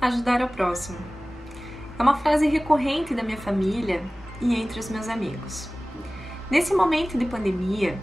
ajudar ao próximo. É uma frase recorrente da minha família e entre os meus amigos. Nesse momento de pandemia,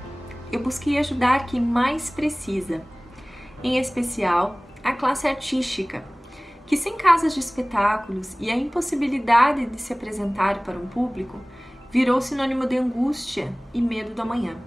eu busquei ajudar quem mais precisa, em especial a classe artística, que sem casas de espetáculos e a impossibilidade de se apresentar para um público virou sinônimo de angústia e medo do amanhã.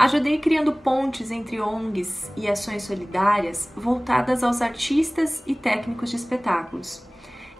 Ajudei criando pontes entre ONGs e ações solidárias voltadas aos artistas e técnicos de espetáculos.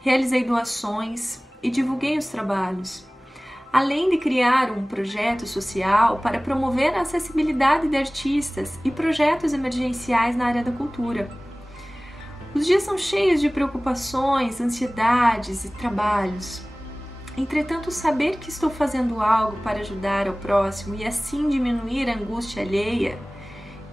Realizei doações e divulguei os trabalhos. Além de criar um projeto social para promover a acessibilidade de artistas e projetos emergenciais na área da cultura. Os dias são cheios de preocupações, ansiedades e trabalhos. Entretanto, saber que estou fazendo algo para ajudar ao próximo e assim diminuir a angústia alheia,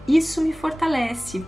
isso me fortalece.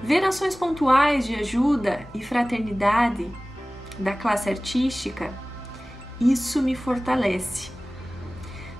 Ver ações pontuais de ajuda e fraternidade da classe artística, isso me fortalece.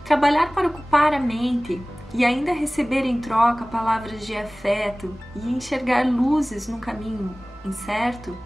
Trabalhar para ocupar a mente e ainda receber em troca palavras de afeto e enxergar luzes no caminho incerto,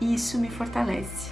isso me fortalece.